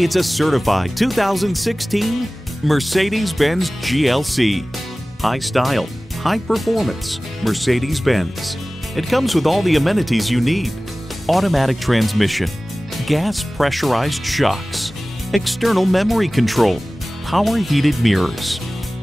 It's a certified 2016 Mercedes-Benz GLC. High style, high performance, Mercedes-Benz. It comes with all the amenities you need. Automatic transmission, gas pressurized shocks, external memory control, power heated mirrors,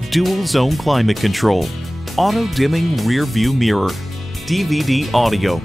dual zone climate control, auto dimming rear view mirror, DVD audio,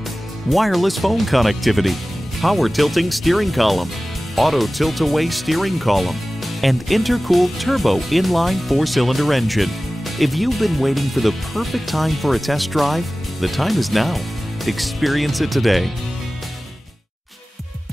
wireless phone connectivity, power tilting steering column, auto tilt away steering column, and intercooled turbo inline four cylinder engine. If you've been waiting for the perfect time for a test drive, the time is now. Experience it today.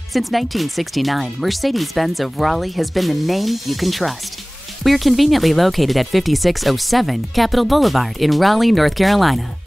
Since 1969, Mercedes Benz of Raleigh has been the name you can trust. We are conveniently located at 5607 Capitol Boulevard in Raleigh, North Carolina.